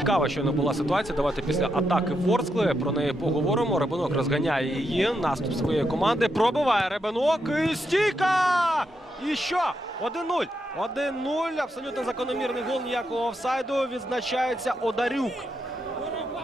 цікава, що не була ситуація. Давайте після атаки Ворскли про неї поговоримо. Ребенок розганяє її. Наступ своєї команди. Пробиває Ребенок. І стійка! І що? 1-0. 1-0. Абсолютно закономірний гол. Ніякого офсайду. Відзначається Одарюк.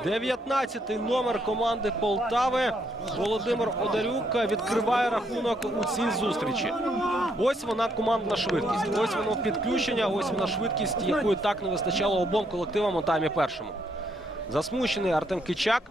19-й номер команди Полтави Володимир Одарюк відкриває рахунок у цій зустрічі. Ось вона командна швидкість. Ось воно підключення. Ось вона швидкість, якої так не вистачало обом колективам у таймі першому. Засмучений Артем Кичак.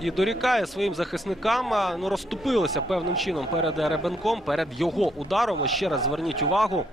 І дорікає своїм захисникам. Ну, розступилися певним чином перед Ребенком, перед його ударом. Ще раз зверніть увагу.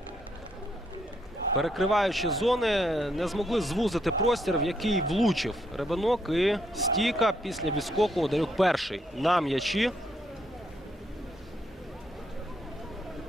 Перекриваючи зони, не змогли звузити простір, в який влучив Ребенок. І стійка після відскоку Одарюк перший на м'ячі.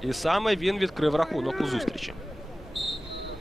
І саме він відкрив рахунок у зустрічі.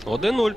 1-0.